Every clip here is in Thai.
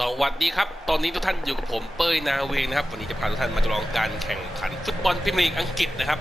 สวัสดีครับ ตอนนี้ทุกท่านอยู่กับผมเป้ยนาเวงนะครับ วันนี้จะพาทุกท่านมาจำลองการแข่งขันฟุตบอลพรีเมียร์ลีกอังกฤษนะครับ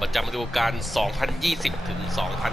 ประจำฤดูกาล 2020 ถึง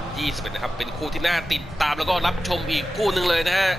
2021 นะครับ เป็นคู่ที่น่าติดตามแล้วก็รับชมอีกคู่หนึ่งเลยนะฮะ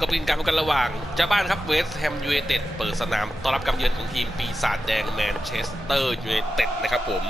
ก็เป็นการพบกันระหว่างเจ้าบ้านครับเวสต์แฮมยูไนเต็ดเปิดสนามต้อนรับการเยือนของทีมปีศาจแดงแมนเชสเตอร์ยูไนเต็ดนะครับผม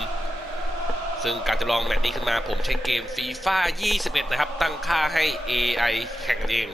ซึ่งการจำลองแมตช์นี้ขึ้นมาผมใช้เกมฟีฟ่า21 นะครับ ตั้งค่าให้ AI แข่งเอง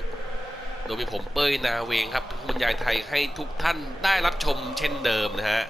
โดยมีผมเป้ยนาเวงครับบรรยายไทยให้ทุกท่านได้รับชมเช่นเดิมนะฮะ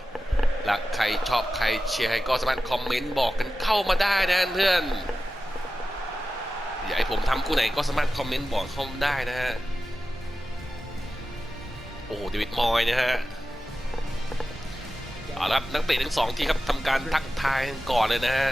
หลักใครชอบใครเชียร์ใครก็สามารถคอมเมนต์บอกกันเข้ามาได้นะเพื่อนอยากให้ผมทำคู่ไหนก็สามารถคอมเมนต์บอกเข้ามาได้นะฮะโอ้โหเดวิดมอยนะฮะเอาละครับนักเตะทั้งสองทีครับทำการทักทายก่อนเลยนะฮะ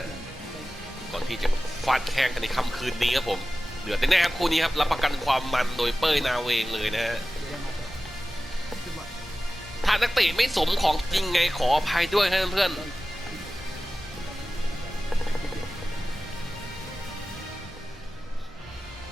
ก่อนที่จะฟาดแข่งกันในค่ำคืนนี้ครับผม เดือดแน่ๆครับคู่นี้ครับรับประกันความมันโดยเป้ยนาเวงเลยนะฮะถ้านักเตะไม่สมของจริงไงขออภัยด้วยครับเพื่อนๆ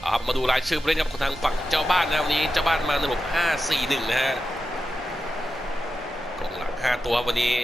เอาครับมาดูรายชื่อผู้เล่นครับของทางฝั่งเจ้าบ้านนะวันนี้เจ้าบ้านมาในระบบ 5-4-1 นะฮะกองหลัง 5 ตัววันนี้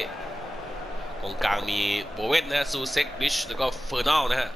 กองกลางมีโบเวนนะซูเซ็กริชแล้วก็เฟอร์นอลนะฮะ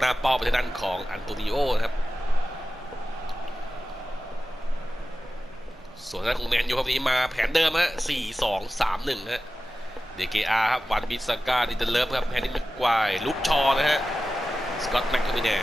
หน้าเป้าไปทางด้านของอันโตนิโอนะครับ ส่วนด้านของแมนยูครับนี้มาแผนเดิมฮะ4 2 3 1ฮะเดเกอาครับวันบิสกาดิเดเลฟครับแฮนนี่แม็กควายลุกชอนะฮะสกอตแม็กคามิเน่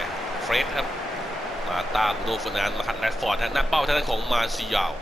เฟรดครับ มาตาบูโนฟนานมาคัดแรดฟอร์ดฮะหน้าเป้าทางด้านของมาซิยาว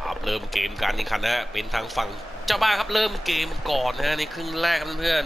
ครับเริ่มเกมการแข่งขันนะฮะเป็นทางฝั่ง เจ้าบ้านครับเริ่มเกมก่อนนะฮะในครึ่งแรกเพื่อน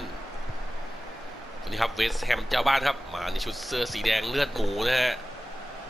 ๆสวัสดีครับเวสแฮมเจ้าบ้านครับมาในชุดเสื้อสีแดงเลือดหมูนะฮะ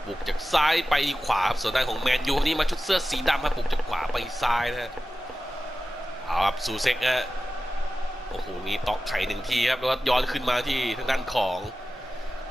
บุกจากซ้ายไปขวาครับส่วนด้านของแมนยูนนี้มาชุดเสื้อสีดำครับบุกจากขวาไปซ้ายนะฮะเอาครับซูเซ็กฮะโอ้โหนี่ตอกไข่หนึ่งทีครับแล้วก็ย้อนขึ้นมาที่ทางด้านของ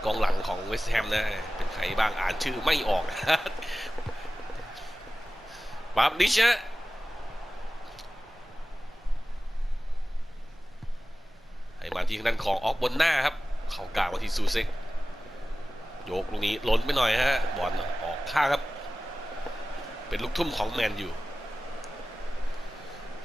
กองหลังของเวสต์แฮมนะเป็นใครบ้างอ่านชื่อไม่ออกนะปั๊บดิชฮะ ให้ มาที่ทางด้านของออกบนหน้าครับ เข้ากลางมาที่ซูเซ็กโยกลูกนี้ล้นไปหน่อยฮะบอลออกข้างครับ เป็นลูกทุ่มของแมนอยู่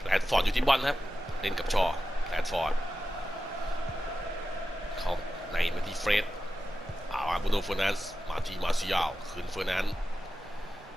แรดฟอร์ดอยู่ที่บอลครับ เล่นกับชอแรดฟอร์ดเข้าในมาที่เฟรดอาอาบูโนเฟอร์นันส์มาที่มาซิยาวคืนเฟอร์นันส์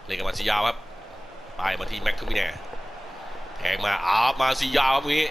เล่นกับมาซิยาวครับไปมาที่แม็กทูมิแน่แทงมาอาวมาซิยาวครับนี้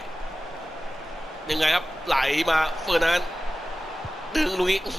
ยังไงครับ ไหลมาเฟอร์นันดึงลุยอื้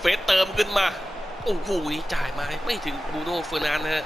เฟสเติมขึ้นมา โอ้โหนี่จ่ายมาไม่ถึงบูโน่เฟอร์นันนะฮะ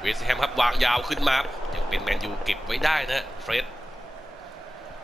เวสแฮมครับวางยาวขึ้นมาครับยังเป็นแมนยูเก็บไว้ได้นะเฟรด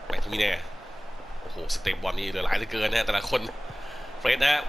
แมนทูมิแน่โอ้โหสเต็ปบอลนี่เหลือหลายเหลือเกินนะฮะแต่ละคนเฟรดนะ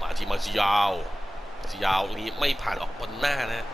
มาที่มาซิยาวมาซิยาวตรงนี้ไม่ผ่านออกบอลหน้านะฮะ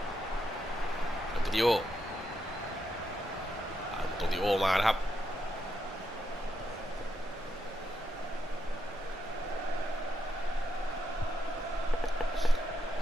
อันโตนิโออันโตนิโอมานะครับ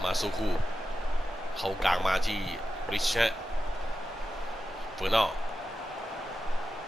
มาซูคูเขากลางมาที่ริชฮะเฟอร์นอล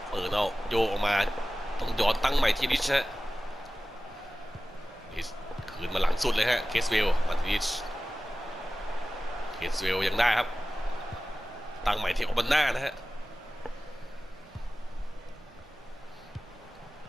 เฟอร์นอลโยกออกมาต้องย้อนตั้งใหม่ที่ริชฮะริชคืนมาหลังสุดเลยฮะเคสเวลมาที่ริชเคสเวลยังได้ครับ ตั้งใหม่ที่ออบันหน้านะฮะ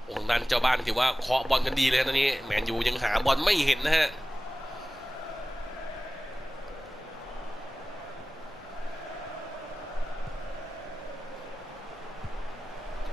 อ้ทางด้นเจ้าบ้านถือว่าเคาะบอลกันดีเลยนะตอนนี้แมนยูยังหาบอลไม่เห็นนะฮะ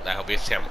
ได้ครับเวสแฮม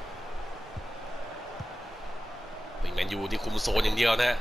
เป็นแมนยูที่คุมโซนอย่างเดียวนะฮะ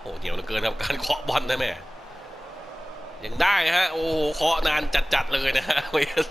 โอ้เหนียวเหลือเกินครับการเคาะบอลนะแม่ยังได้ฮะ โอ้โหเคาะนานจัดๆเลยนะฮะเวส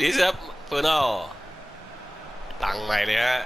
ลิซับเฟอร์นอลตังใหม่เลยฮะ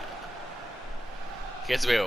เคสเวล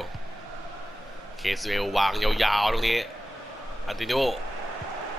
เคสเวลวางยาวๆตรงนี้อันติโน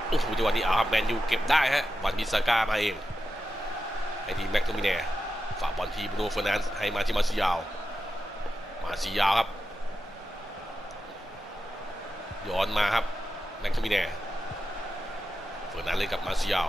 โอ้โหจังหวะนี้เอาครับแมนยูเก็บได้ฮะวันบิสก้ามาเองไอทีแม็กโทมิเน่ ฝากบอลทีบรูโน่เฟอร์นันซ์ให้มาที่มาซิยาว มาซิยาวครับ ย้อนมาครับแม็กโทมิเน่เฟอร์นันซ์เลยกับมาซิยาว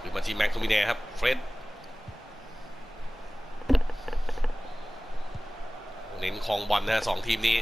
คือมาที่แม็กโทมิเน่ครับเฟรดเน้นคองบอลนะฮะสองทีมนี้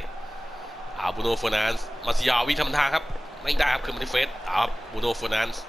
อาบูโนเฟอร์นันส์มาซิยาววิ่งทำทางครับ ไม่ได้ครับคือมันเฟสอาบูโนเฟอร์นันส์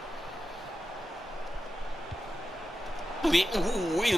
ตรงนี้โอ้โห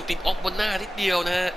ติดออกบนหน้านิดเดียวนะฮะ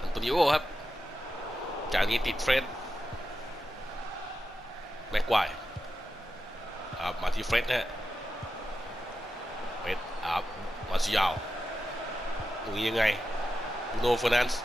อันโตนิโอครับ จากนี้ติดเฟรดแม็กควายครับมาที่เฟรดนะฮะเฟรดครับมาซิยาวตรงนี้ยังไงบูโนเฟอร์นันส์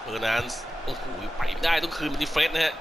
เฟอร์นันส์โอ้โหไปไม่ได้ต้องคืนมาที่เฟรดนะฮะ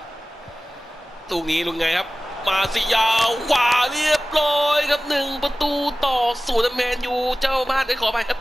ตรงนี้ลงไงครับ มาซิยาวขวาเรียบร้อยครับหนึ่งประตูต่อศูนย์แมนยูเจ้าบ้านได้ขอไปครับ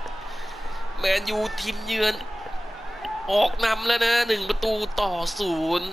แมนยูทีมเยือน ออกนำแล้วนะหนึ่งประตูต่อศูนย์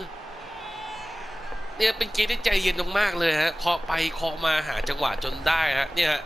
เนี่ยเป็นเกมที่ใจเย็นมากๆเลยฮะเคาะไปคาะมาหาจังหวะจนได้ฮะเนี่ยฮะ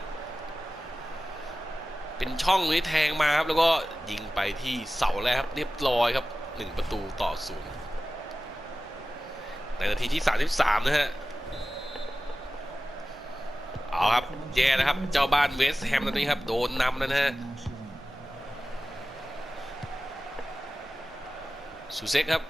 เป็นช่องนี้แทงมาครับแล้วก็ยิงไปที่เสาแล้วครับเรียบร้อยครับหนึ่งประตูต่อศูนย์ในนาทีที่ 33 นะฮะ เอาครับ แย่นะครับ เจ้าบ้านเวสต์แฮมตอนนี้ครับ โดนนำแล้วนะฮะซูเซ็กครับ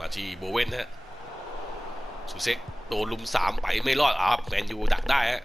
มาที่โบเวนฮะซูเซ็กโดนลุมสามไปไม่รอดอ่าบแมนยูดักได้ฮะ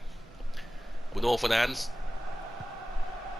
บูโน่ฟอนันส์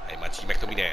ให้มาที่แม็กโทมิเน่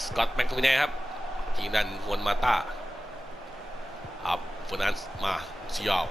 สกอตแม็กโทมินเน่ครับ ทีมนั้นฮวนมาต้าครับฟอนันส์มาซิยาว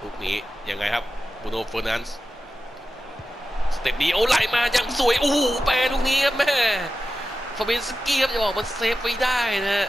ลูกนี้ยังไงครับ บูโน่เฟอร์นันส์สเต็ปนี้โอ้ไหลมาอย่างสวยโอ้โหแปรลูกนี้ครับแม่ฟาเบนสกี้ครับจะบอกมันเซฟไว้ได้นะฮะ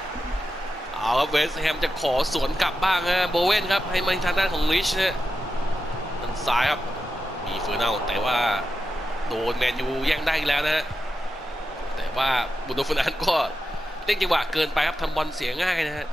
เอาครับเวสแฮมจะขอสวนกลับบ้างฮะโบเวนครับให้มาทางด้านของริชนะด้านซ้ายครับ มีเฟอร์เนลแต่ว่าโดนแมนยูแย่งได้อีกแล้วนะฮะแต่ว่าบุนโดฟนันก็เล่นจังหวะเกินไปครับทำบอลเสียง่ายนะฮะ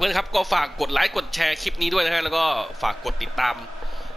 เพื่อนครับก็ฝากกดไลค์กดแชร์คลิปนี้ด้วยนะฮะแล้วก็ฝากกดติดตาม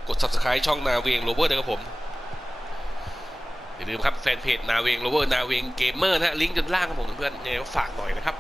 กด subscribe ช่องนาเวงโรเวอร์ด้วยครับผมอย่าลืมครับแฟนเพจนาเวงโรเวอร์นาเวงเกมเมอร์นะฮะลิงก์ด้านล่างครับผมเพื่อนเนี่ยฝากหน่อยนะครับ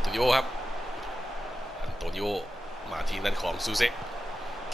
อันโตนิโอครับอันโตนิโอมาทีนั้นของซูเซ็ก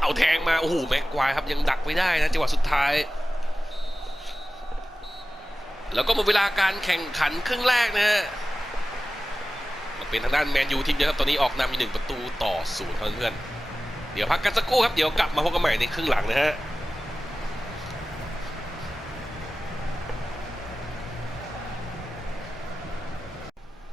เอาแทงมาโอ้โหแม็กควายครับยังดักไม่ได้นะจังหวะสุดท้าย แล้วก็หมดเวลาการแข่งขันครึ่งแรกนะฮะมาเป็นทางด้านแมนยูทีมเดียวครับตอนนี้ออกนำอยู่หนึ่งประตูต่อศูนย์เพื่อนเดี๋ยวพักกันสักครู่ครับเดี๋ยวกลับมาพบกันใหม่ในครึ่งหลังนะฮะ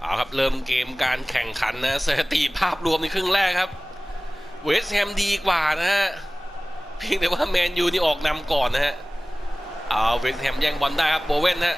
เอาครับเริ่มเกมการแข่งขันนะสถิติภาพรวมในครึ่งแรกครับ เวสต์แฮมดีกว่านะฮะเพียงแต่ว่าแมนยูนี่ออกนำก่อนนะฮะ เอาเวสแฮมแย่งบอลได้ครับโบเว่นนะ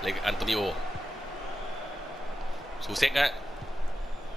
เลยอันโตนิโอซูเซ็กฮะ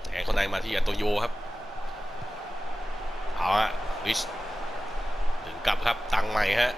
แทงคนในมาที่อันโตโยครับเอาฮะริชถึงกลับครับตังใหม่ฮะ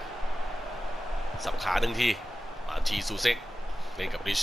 สับขาหนึ่งทีมาทีซูเซ็กเล่นกับริช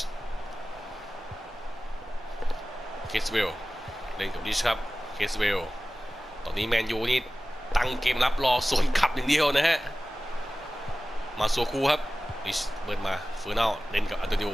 เคสเวลเล่นกับริชครับเคสเวลตอนนี้แมนยูนี่ตั้งเกมรับรอสวนขับอย่างเดียวนะฮะ มาโซคูครับริชเบิร์นมาเฟอร์นัลเล่นกับอันโตนิโอ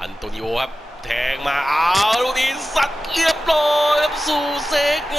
อันโตนิโอครับแทงมาอ้าวลูกนี้สัตว์เรียบร้อยครับสู่เซกเง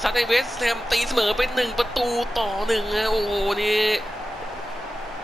ซัดในเวสแฮมตีเสมอเป็นหนึ่งประตูต่อหนึ่งนะโอ้โหนี่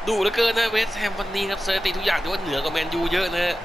ดูเหลือเกินนะเวสแฮมวันนี้ครับสถิติทุกอย่างถือว่าเหนือกว่าแมนยูเยอะนะ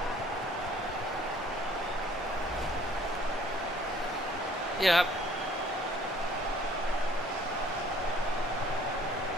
เนี่ยครับ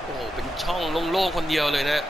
โอ้โหเป็นช่องโล่งๆคนเดียวเลยนะ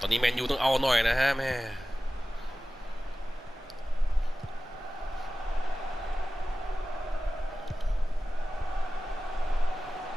ตอนนี้แมนยูต้องเอาหน่อยนะฮะแม่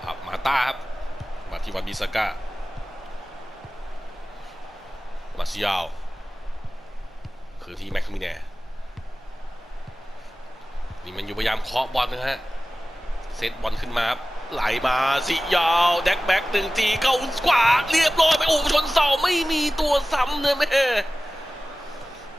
ครับมาต้าครับ มาที่วันบิสก้ามาซิยาว คือที่แม็กมิเน่นี่มันอยู่พยายามเคาะบอลนะฮะ เซตบอลขึ้นมาครับไหลมาสิยาวแดกแบ็กหนึ่งทีเข้าขวาเรียบร้อยไปโอ้ชนเสาไม่มีตัวซ้ำเลยแม่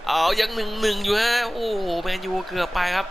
เอายังหนึ่งหนึ่งอยู่ฮะโอ้แมนยูเกือบไปครับ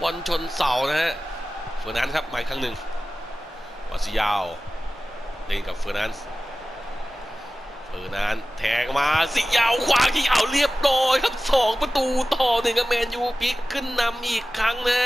บอลชนเสานะฮะเฟอร์นันด์ครับมาอีกครั้งหนึ่งวาซิยาวเล่นกับเฟอร์นันด์ เออนานแทงมาสิยาวขวาที่เอาเรียบร้อยครับสองประตูต่อหนึ่งกับแมนยูพิกขึ้นนำอีกครั้งนะ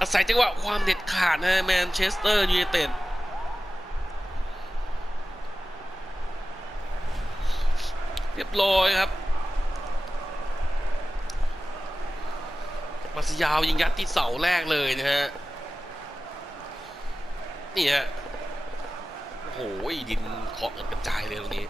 อาศัยจังหวะความเด็ดขาดนะแมนเชสเตอร์ยูไนเต็ดเรียบร้อยครับ มาสยาวยิงยัดที่เสาแรกเลยนะฮะ นี่ฮะ โอ้โหดินเคาะกันกระจายเลยตรงนี้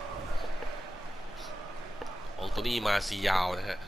ของตัวนี้มาซียาวนะฮะ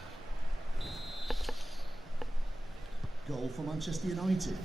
Goal for Manchester United.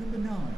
Number nine,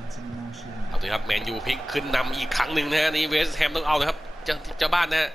Anthony Martial. เอาเลยครับแมนยูพลิกขึ้นนำอีกครั้งหนึ่งนะฮะนี่เวสต์แฮมต้องเอานะครับเจ้าเจ้าบ้านนะฮะ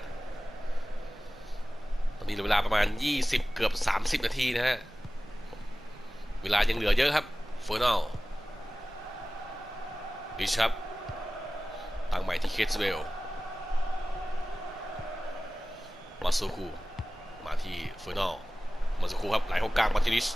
ตอนนี้เหลือเวลาประมาณ 20 เกือบ 30 นาทีนะฮะ เวลายังเหลือเยอะครับเฟอร์นอลบิชครับ ตั้งใหม่ที่เคสเวลมาซูคูมาที่เฟอร์นอลมาซูคูครับไหลเข้ากลางมาทิลิช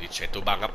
ริชเชตตัวบังครับ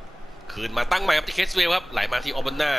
คืนมาตั้งใหม่ครับที่เคสเวลครับไหลมาที่ออบนนา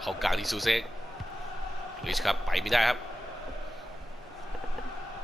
เข้ากลางที่ซูเซกลิชครับไปไม่ได้ครับ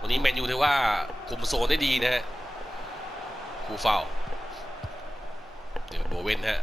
วันนี้แมนยูถือว่าคุมโซนได้ดีนะฮะคูเฝ้าเดี๋ยวโบเวนฮะ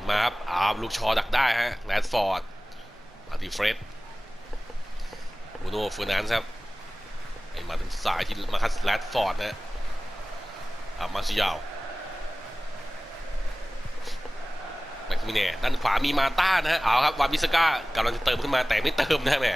โยนมาครับอาบลูกชอดักได้ฮะแรดฟอร์ด มาที่เฟรดบูโน่เฟอร์นันด์ครับ ไอ้มาทางซ้ายที่มาคัสแรดฟอร์ดนะอามาซิยาวแม็กมิเน่ด้านขวามีมาต้านะฮะเอาครับวาบิสก้ากำลังจะเติมขึ้นมาแต่ไม่เติมนะแม่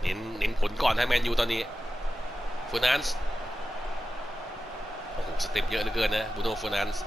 เน้นเน้นผลก่อนนะแมนยูตอนนี้เฟอร์นันส์โอ้โหสเต็ปเยอะเหลือเกินนะบูโน่เฟอร์นันส์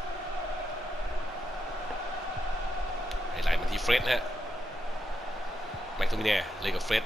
ไฮไลท์มาที่เฟรดฮะแม็กมิเน่เลยกับเฟรด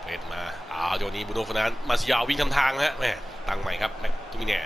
เฟรดมาอ้าวโยนนี้บูโนฟอนันมาซิยาววิ่งทำทางฮะแม่ตั้งใหม่ครับแม็กมิเน่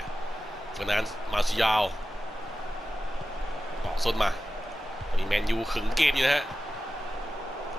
ฟอนันมาซิยาวต่อส้นมาตอนนี้แมนยูขึงเกมอยู่นะฮะ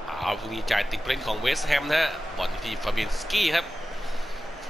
เอาพวกนี้จ่ายติดเล่นของเวสต์แฮมนะฮะบอลที่ฟาบินสกี้ครับ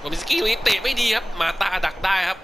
ฟาบินสกี้วันนี้เตะไม่ดีครับ มาตาดักได้ครับ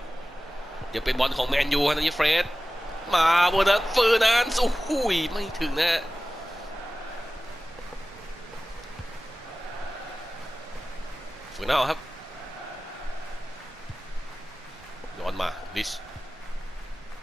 เดี๋ยวเป็นบอลของแมนยูครับตอนนี้เฟรด มาบนนั้นเฟอร์นันส์โอ้โหยไม่ถึงนะฮะเฟอร์นัลครับ ย้อนมาลิช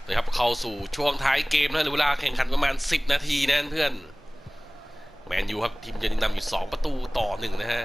นะครับเข้าสู่ช่วงท้ายเกมแล้วเหลือเวลาแข่งขันประมาณ 10 นาทีนะเพื่อน แมนยูครับ ทีมเยือนนำอยู่ 2 ประตูต่อหนึ่งนะฮะ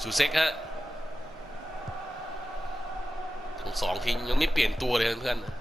ซูเซ็กฮะทั้งสองทีมยังไม่เปลี่ยนตัวเลยเพื่อนๆ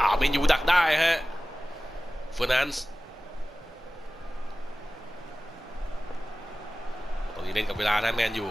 อ่าแมนยูดักได้ฮะเฟอร์นันส์ตอนนี้เล่นกับเวลานะแมนยู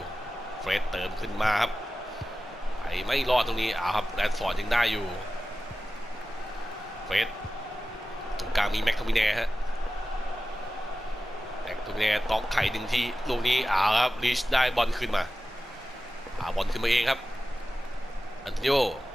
เฟรดเติมขึ้นมาครับไปไม่รอดตรงนี้เอาครับแรดฟอร์ดยังได้อยู่เฟสตรงกลางมีแม็กโทมิแน่ฮะแม็กโทมิแน่ต้องไข่หนึ่งทีลูกนี้เอาครับลิชได้บอลขึ้นมาเอาบอลขึ้นมาเองครับอันโตนิโออ่า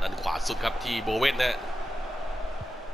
ด้านขวาสุดครับที่โบเวนนะ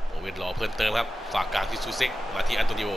โบเวนรอเพิ่มเติมครับ ฝากกลางที่ซูเซ็กมาที่อันโตนิโอ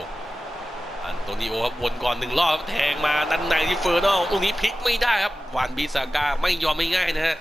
อันโตนิโอครับวนก่อนหนึ่งรอบแทงมาด้านในที่เฟอร์นอลตรงนี้พลิกไม่ได้ครับวานบิซาก้าไม่ยอมไม่ง่ายนะฮะ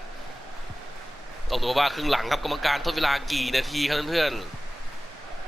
ต้องดูว่าครึ่งหลังครับกรรมการทดเวลากี่นาทีครับเพื่อน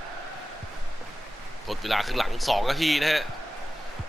ๆทดเวลาครึ่งหลัง 2 นาทีนะฮะ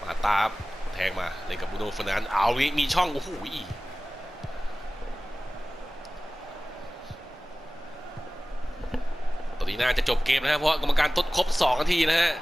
มาตาครับแทงมาเล่นกับบูโนฟนันเอานี้มีช่องโอ้โหตอ นี้น่าจะจบเกมนะฮะเพราะกรรมการทดครบ2นาทีนะฮะ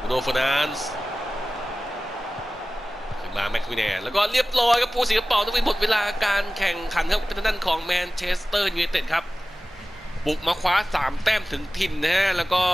บูโนฟนานส์ขึ้นมาแม็กควินแนนแล้วก็เรียบร้อยครับปูสีกระเป๋าต้องไปหมดเวลาการแข่งขันครับเป็นทางด้านของแมนเชสเตอร์ยูไนเต็ดครับ บุกมาคว้า 3 แต้มถึงทินนะฮะแล้วก็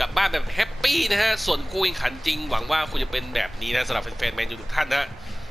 กลับบ้านแบบแฮปปี้นะฮะ ส่วนคู่แข่งขันจริงหวังว่าคุณจะเป็นแบบนี้นะสำหรับแฟนๆแมนยูทุกท่านนะ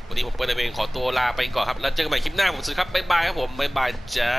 วันนี้ผมเปิดเองขอตัวลาไปก่อนครับ แล้วเจอกันใหม่คลิปหน้าผมสุดครับบ๊ายบายครับผมบ๊ายบายจ้า